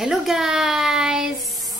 Hello guys!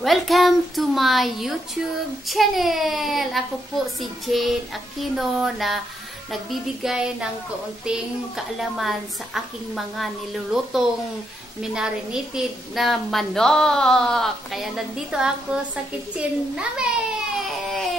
Welcome to my YouTube channel! Ako po si Jane Aquino na nagbibigay ng kaunting kaalaman sa aking mga nilulutong minarinated na manok. Kaya nandito ako sa kitchen namin!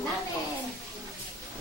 Namin!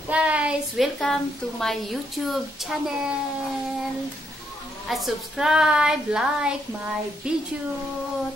Guys, welcome to my YouTube channel! At subscribe, like my video.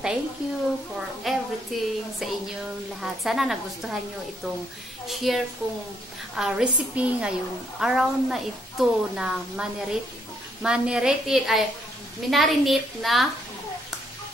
Thank you for everything sa inyong lahat. Sana nagustuhan nyo itong share kong uh, recipe ngayong araw na ito na manerit, manerated, ay minarinate na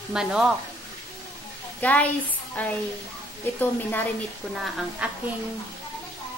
manok. Guys, ay ito minarinate ko na ang aking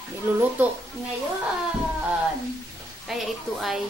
niluluto ngayon. Kaya ito ay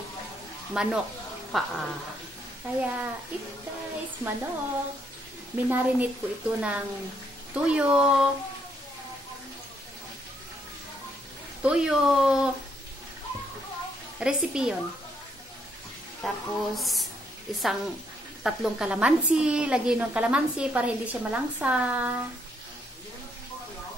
manok paa. Kaya, ito guys, manok. Minarinate ko ito ng tuyo. Tuyo. Recipe yun. Tapos, isang tatlong kalamansi. Lagyan ng kalamansi para hindi siya malangsa.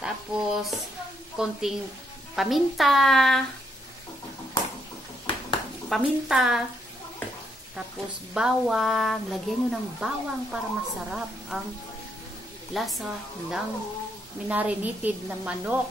Tapos, konting paminta. Paminta. Tapos bawang, lagyan nyo ng bawang para masarap ang lasa ng minarinated na manok.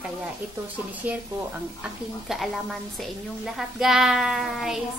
Kaya ito sinishare ko ang aking kaalaman sa inyong lahat guys.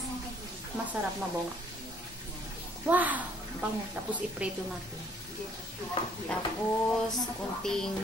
Masarap mabong. Wow! Bango. Tapos ipreto natin. Tapos kunting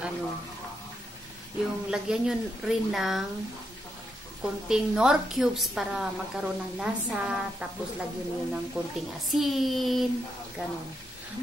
ano yung lagyan nyo rin ng konting nor cubes para magkaroon ng lasa. Tapos lagyan niyo ng konting asin. Ganun.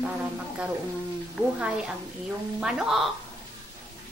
Para magkaroon buhay ang iyong manok.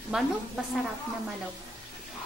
Manok, masarap na manok.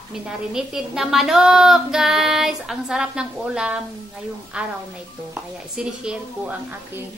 Minarinated na manok, guys! Ang sarap ng ulam ngayong araw na ito. Kaya sinishare ko ang aking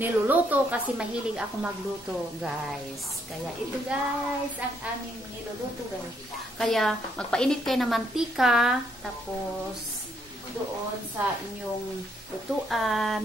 niluluto kasi mahilig ako magluto, guys. Kaya ito, guys, ang aming niluluto, guys. Kaya magpainit kayo ng mantika, tapos doon sa inyong lutuan,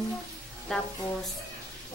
tapos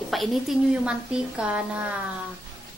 ipainitin nyo yung mantika na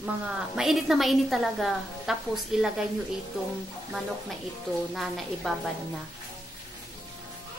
mga mainit na mainit talaga. Tapos ilagay nyo itong manok na ito na naibabad na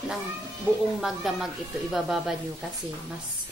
ng buong magdamag ito ibababad nyo kasi mas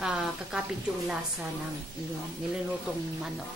uh, kakapit yung lasa ng yung nilulutong manok.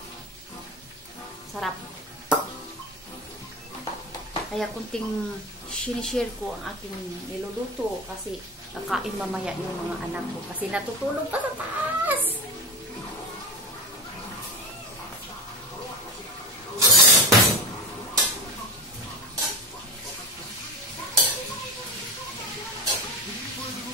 Sarap. Kaya kunting sinishare ko ang aking niluluto kasi kakain mamaya yung mga anak ko kasi natutulog pa sa taas.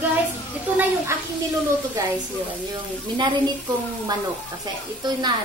Guys, ito na yung aking niluluto guys. Yun, yung minarinate kong manok. Kasi ito na,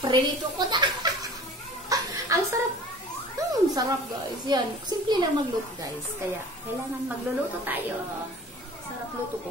prinito ko na. Ang sarap. Hmm, sarap guys. Yan, simple lang magluto guys. Kaya, kailangan magluluto tayo. Sarap luto ko.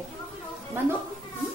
Manok. Hmm?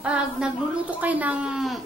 Pag nagluluto kayo ng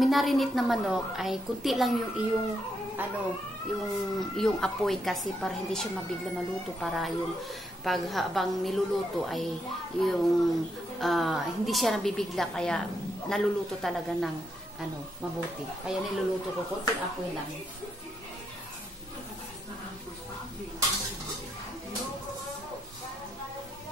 minarinate na manok, ay kunti lang yung iyong ano, yung yung apoy kasi para hindi siya mabigla maluto para yung pag habang niluluto ay yung uh, hindi siya nabibigla kaya naluluto talaga ng ano mabuti. Kaya niluluto ko konting apoy lang.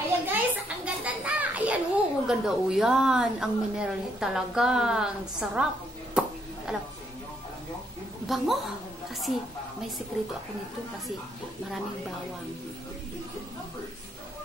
Kaya guys ang ganda na. Ayan oh. Ang ganda oh yan. Ang mineral talaga. Ang sarap. Talaga bango kasi may sekreto ako nito kasi maraming bawang.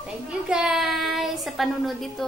Thank you guys sa panunod dito.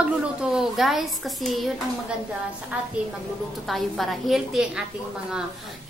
Pagluluto guys kasi yun ang maganda sa atin. Magluluto tayo para healthy ang ating mga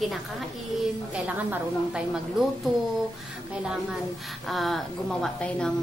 kinakain. Kailangan marunong tayong magluto. Kailangan uh, gumawa tayo ng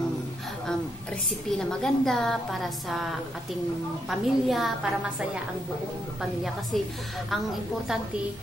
um, recipe na maganda para sa ating pamilya, para masaya ang buong pamilya. Kasi ang importante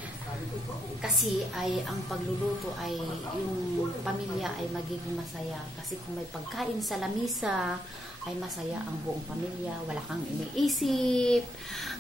kasi ay ang pagluluto ay yung pamilya ay magiging masaya kasi kung may pagkain sa lamisa ay masaya ang buong pamilya wala kang iniisip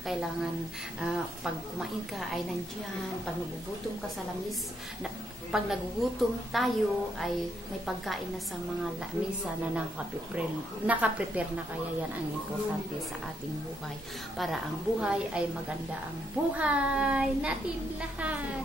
kailangan uh, pag kumain ka ay nandiyan pag nagugutom ka sa lamis na, pag nagugutom tayo ay may pagkain na sa mga lamisa na nakaprepare, nakaprepare na. Kaya yan ang importante sa ating buhay. Para ang buhay ay maganda ang buhay natin lahat.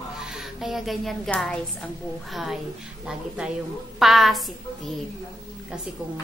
Kaya ganyan guys ang buhay. Lagi tayong positive. Kasi kung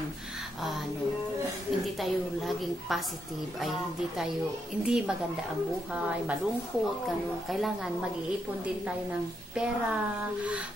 uh, ano hindi tayo laging positive ay hindi tayo hindi maganda ang buhay malungkot ganun. Kailangan mag-iipon din tayo ng pera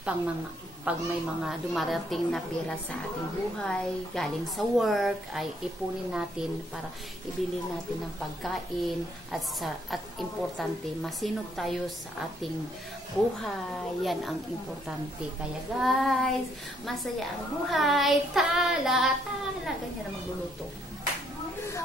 pang mga pag may mga dumarating na pera sa ating buhay, galing sa work, ay ipunin natin para ibili natin ng pagkain at sa at importante masinop tayo sa ating buhay. Yan ang importante. Kaya guys, masaya ang buhay. Tala, tala. Ganyan na magluluto.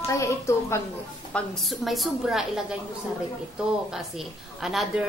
Kaya ito, pag, pag may sobra, ilagay nyo sa rep ito. Kasi another,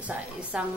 sa isang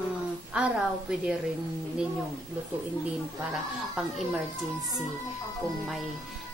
araw, pwede rin ninyong lutuin din para pang emergency kung may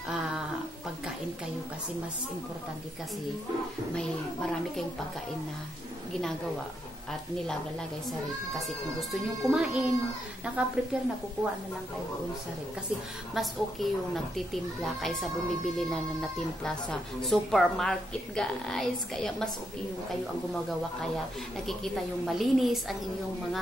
uh, pagkain kayo kasi mas importante kasi may marami kayong pagkain na ginagawa at nilagalagay sa rep. Kasi kung gusto nyo kumain, naka-prepare na, kukuha na lang kayo doon sa rep. Kasi mas okay yung nagtitimpla kaysa bumibili na na natimpla sa supermarket, guys. Kaya mas okay yung kayo ang gumagawa. Kaya nakikita yung malinis ang inyong mga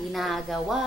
ginagawa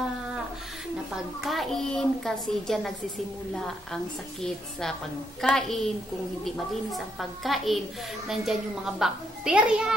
na pagkain. Kasi dyan nagsisimula ang sakit sa pagkain. Kung hindi malinis ang pagkain, nandyan yung mga bakterya,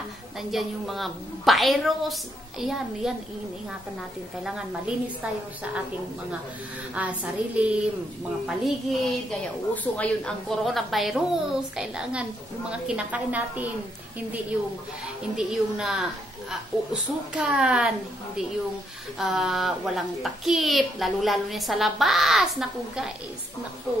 nandyan yung mga virus, Ayan, yan, iingatan natin. Kailangan malinis tayo sa ating mga uh, sarili, mga paligid. Kaya uso ngayon ang coronavirus. Kailangan yung mga kinakain natin, hindi yung, hindi yung na uh, uusukan, hindi yung uh, walang takip, lalo-lalo na sa labas. Naku guys, naku,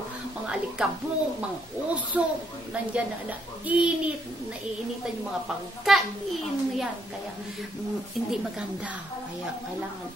mga alikabok, mga usok, nandyan na, na init, naiinitan yung mga pagkain, yan. Kaya mm, hindi maganda. Kaya kailangan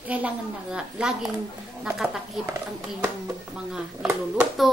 kailangan na laging nakatakip ang iyong mga niluluto,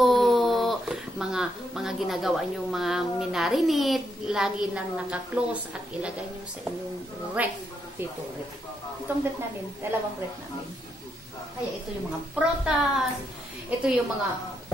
mga mga ginagawa niyo mga minarinit, lagi nang naka-close at ilagay niyo sa inyong ref. Dito, ref. Itong ref namin, dalawang ref namin. Kaya ito yung mga protas, ito yung mga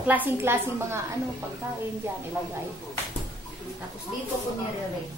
klaseng-klaseng mga ano pagkain diyan ilagay. Tapos dito ko nire-ref.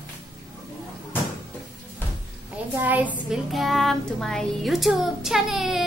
Ayan guys, welcome to my YouTube channel!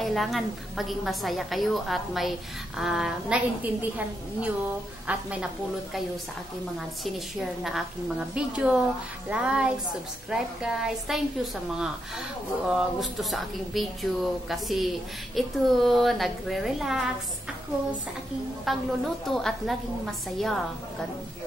Kailangan maging masaya kayo at may uh, naintindihan nyo at may napulot kayo sa aking mga sinishare na aking mga video. Like, subscribe guys. Thank you sa mga uh, gusto sa aking video kasi ito, nagre-relax ako sa aking pagluluto at laging masaya.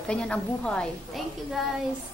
Ganyan ang buhay. Thank you guys!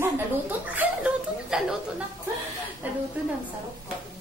Na, naluto na, naluto na, naluto na. Naluto na, sarap.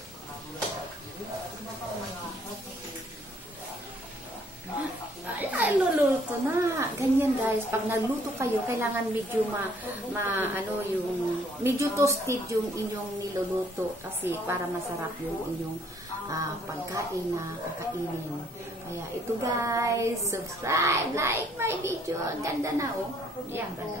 Ay, luluto na. Ganyan guys, pag nagluto kayo, kailangan medyo ma, ma ano yung medyo toasted yung inyong niluluto kasi para masarap yung inyong uh, pagkain na kakainin. Kaya ito guys, subscribe, like my Ang ganda na oh. Yan, ganda.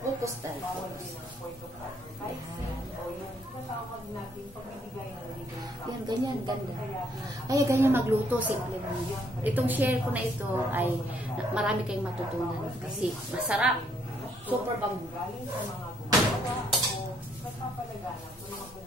Focus tayo. Yan, ganyan, ganda. Kaya ganyan magluto, simple mo. Itong share ko na ito ay marami kayong matutunan kasi masarap. Super bango.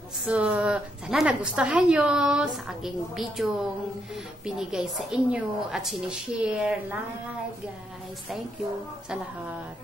So, sana nagustuhan nyo sa aking video binigay sa inyo at sinishare, like guys. Thank you sa lahat.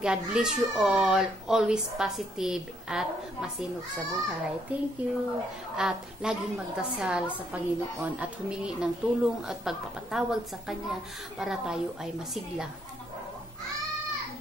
God bless you all. Always positive at masinop sa buhay. Thank you. At laging magdasal sa Panginoon at humingi ng tulong at pagpapatawag sa Kanya para tayo ay masigla.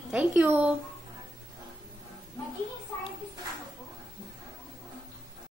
Thank you. Magiging